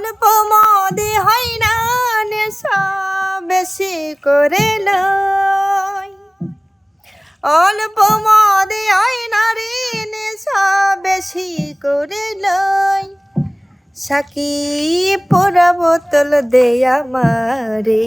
অল্প মদে হয় না বেশি করে লয়। অল্প মদে হয় না রে বেশি করে লয়। সাকি পোড়া বোতল দে আমারে,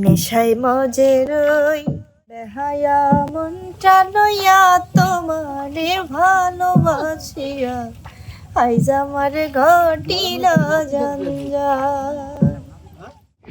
নেশায় মজে রই। বেহায়া মনটা লইয়া তোমারে ভালোবাসিয়া। আইজ আমার ঘটিল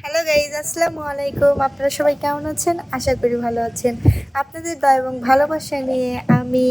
হ্যালো গাইজ আসসালামু আলাইকুম। আপনারা সবাই কেমন আছেন? আশা করি ভালো আছেন। আপনাদের দয়া এবং ভালোবাসা নিয়ে আমি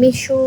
মিশু,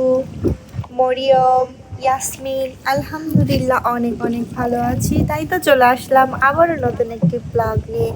মরিয়ম, ইয়াসমিন, আলহামদুলিল্লাহ অনেক অনেক ভালো আছি। তাই তো চলে আসলাম আবারও নতুন একটি ব্লগ নিয়ে।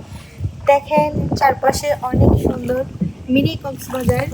দেখেন, চারপাশে অনেক সুন্দর মিনি কক্সবাজার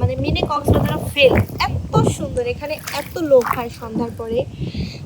মানে মিনি কক্সবাজার ফেল এত সুন্দর। এখানে এত লোক হয় সন্ধ্যার পরে।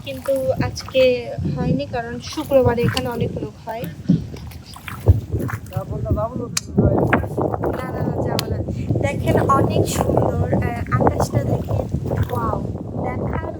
কিন্তু আজকে হয়নি কারণ শুক্রবারে এখানে অনেক লোক হয়। না না না দেখেন অনেক সুন্দর আকাশটা দেখেন। ওয়াও, দেখার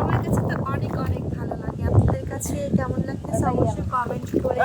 আমার কাছে তো অনেক অনেক ভালো লাগে। আপনাদের কাছে কেমন লাগতেছে? অবশ্যই কমেন্ট করে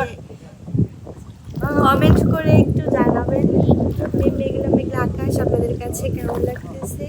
কমেন্ট করে একটু জানাবেন এই মেঘলা মেঘলা আকাশ আপনাদের কাছে কেমন লাগতেছে?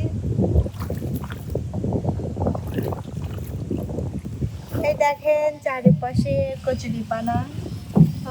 এই দেখেন চারিপাশে কচুরি পানা।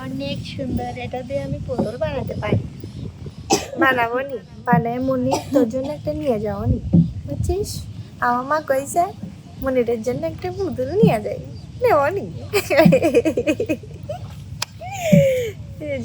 অনেক সুন্দর, এটা দিয়ে আমি পুতুল বানাতে পারি। বানাবো নি? বানায় মনি, তোর জন্য একটা নিয়ে যাও নি। বুঝছিস? আমার মা কইছে, মনিরের জন্য একটা পুতুল নিয়ে যাই। নেব নি?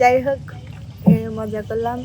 যাই হোক মজা করলাম।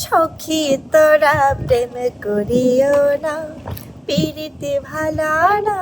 সখী তোরা প্রেম করিও না পিড়িতে ভালা না,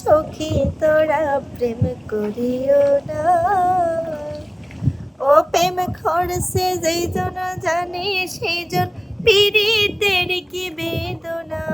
সখী তোরা প্রেম করিও না। ও প্রেম খরসে যেই জন জানে সেই জন পিড়িতের কি বেদনা।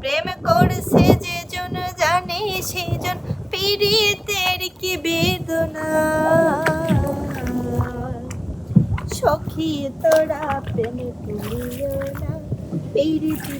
প্রেম করছে যে জন জানে সেই জন পিড়িতের কি বেদনা।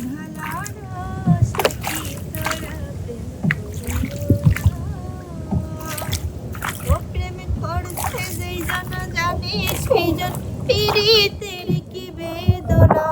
না। ও প্রেম করছে যেই জন জানে, সেই জন পিড়িতের কি বেদনা।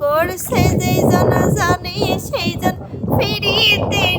করছে যেই জন জানে, সেই জন পিড়িতের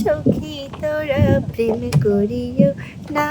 সখী তোরা প্রেম করিও না।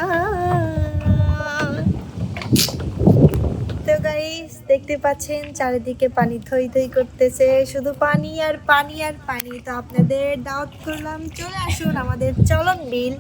তো গাইস দেখতে পাচ্ছেন, চারিদিকে পানি থই থই করতেছে। শুধু পানি আর পানি আর পানি। তো আপনাদের দাওয়াত করলাম, চলে আসুন আমাদের চলন বিল।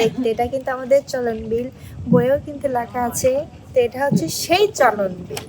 দেখতে, এটা কিন্তু আমাদের চলন বিল। বইয়েও কিন্তু লেখা আছে। তো এটা হচ্ছে সেই চলন বিল।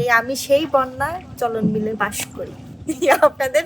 এই আমি সেই বন্যা চলন বিলে বাস করি। আপনাদের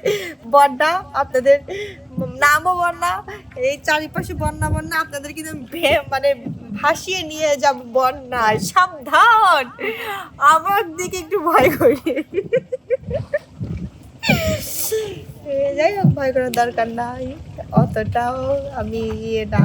বন্যা, আপনাদের নামও বন্যা, এই চারিপাশে বন্যা বন্যা, আপনাদের কিন্তু মানে ভাসিয়ে নিয়ে যাব বন্যায়। সাবধান! আমার দিকে একটু ভয় করি যাই হোক, ভয় করার দরকার নাই। অতটাও আমি ইয়ে না।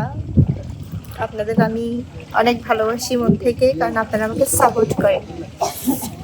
আপনাদের আমি অনেক ভালোবাসি মন থেকে, কারণ আপনারা আমাকে সাপোর্ট করেন।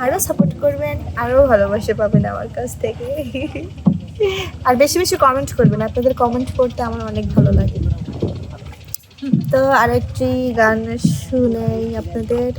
আরও সাপোর্ট করবেন আরও ভালোবাসা পাবেন আমার কাছ থেকে। আর বেশি বেশি কমেন্ট করবেন, আপনাদের কমেন্ট করতে আমার অনেক ভালো লাগে। তো আরেকটি গান শুনেই আপনাদের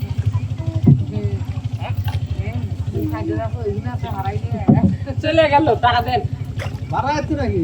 চলে গেল টাকা দেন। ভাড়া আছে নাকি?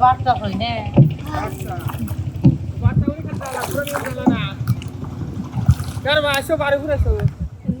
বার্তা হয় না।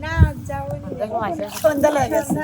না যাও সন্ধ্যা লাগে গেছে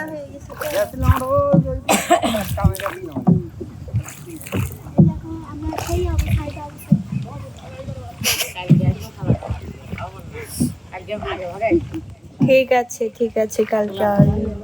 ঠিক আছে ঠিক আছে কালকে আসব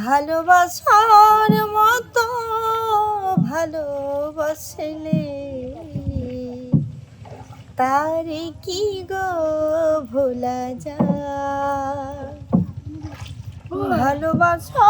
ভালোবাসার মতো ভালোবাসলে তারে কি গো ভোলা যা ভালোবাসা।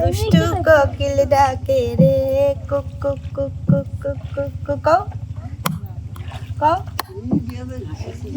দুষ্টু কোকিল ডাকে রে। কুক কুক কুক কুক কুক কুক কুক কও।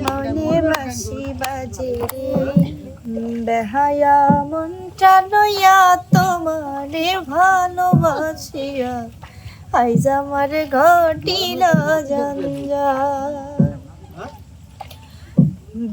মনে বাসি বাজে রে। বেহায়া মনটা লইয়া তোমারে ভালোবাসিয়া। আইজ আমার ঘটিল জঞ্জা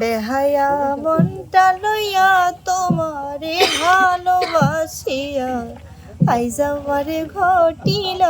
বেহায়া মনটা লইয়া তোমারে ভালোবাসিয়া। আইজ আমার ঘটিল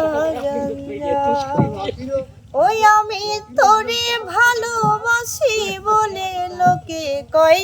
ওই আমি তোরে ভালোবাসি বলে লোকে কয়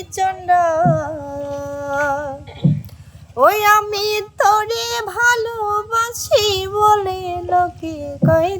ওই আমি তোরে ভালোবাসি বলে লোকে কয়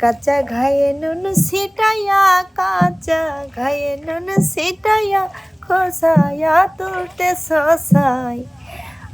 কাঁচা ঘায়ে নুন সিটাইয়া কাঁচা ঘায়ে নুন সিটাইয়া খোসায়া তুলতে শশাই।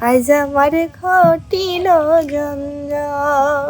আজ আমার ঘটিল জঞ্জাল।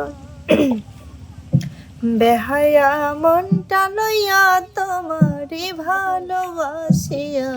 বেহায়া মনটা লইয়া তোমারে ভালোবাসিয়া,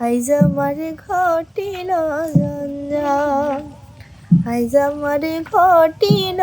আইজ আমার ঘটিল জঞ্জাল। আইজ আমার ঘটিল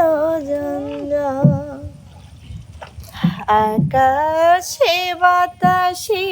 জঞ্জাল। আকাশে বাতাসে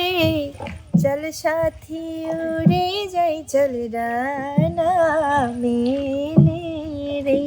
চল সাথী উড়ে যাই, চল ডানা মেলে রে।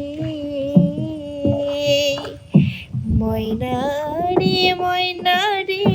ময়নারি ময়নারি,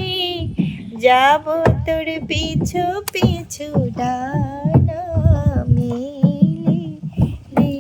যাব তোর পিছু পিছু ডানা মেলে রে।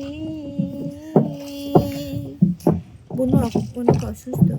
বুনো বুনো, অসুস্থ।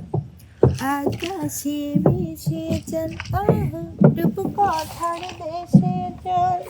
আকাশে মিশে চল। রূপ কথার দেশে চল।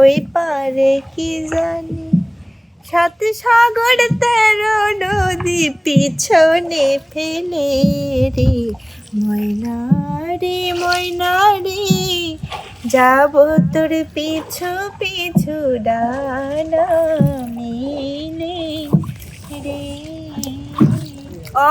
ওই পারে কি জানি, সাত সাগর তেরো নদী পিছনে ফেলে রে। ময়নারি ময়নারি, যাব তোর পিছু পিছু ডানা মিলে রে।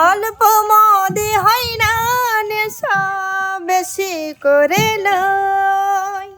অল্প মদে বেশি করে লয়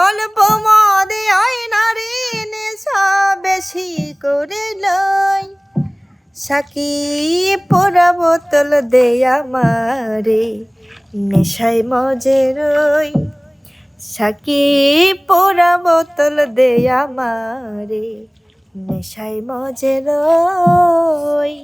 অল্প মদে হয় না রে নেশা বেশি করে লয় সাকি পোড়া বোতল দে আমারে, নেশায় মজে রই। সাকি পোড়া বোতল দে আমারে নেশায় মজে রই।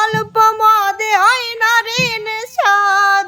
অল্প মদে হয় না রে নেশা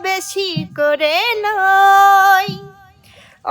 বেশি করে লয়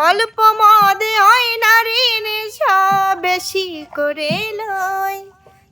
অল্প মদে হয় না রে নেশা বেশি করে লয়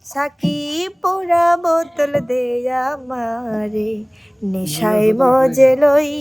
সাকি পোড়া বোতল দে আমারে নেশায় মজে লই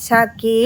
সাকি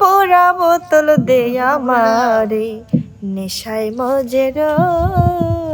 পোড়া বোতল দে আমারে নেশায় মজে রই।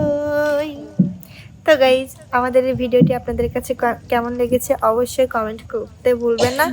তো গাইজ আমাদের এই ভিডিওটি আপনাদের কাছে কেমন লেগেছে অবশ্যই কমেন্ট করতে ভুলবেন না।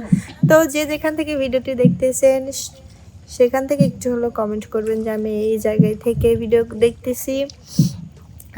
তো যে যেখান থেকে ভিডিওটি দেখতেছেন সেখান থেকে একটু হলেও কমেন্ট করবেন যে আমি এই জায়গায় থেকে ভিডিও দেখতেছি।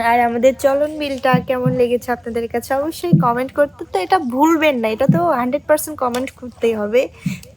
আর আমাদের চলন বিলটা কেমন লেগেছে আপনাদের কাছে অবশ্যই কমেন্ট করতে তো এটা ভুলবেন না, এটা তো হান্ড্রেড পার্সেন্ট কমেন্ট করতেই হবে।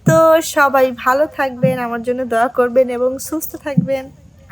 তো সবাই ভালো থাকবেন, আমার জন্য দোয়া করবেন এবং সুস্থ থাকবেন।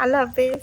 আল্লাহ হাফেজ।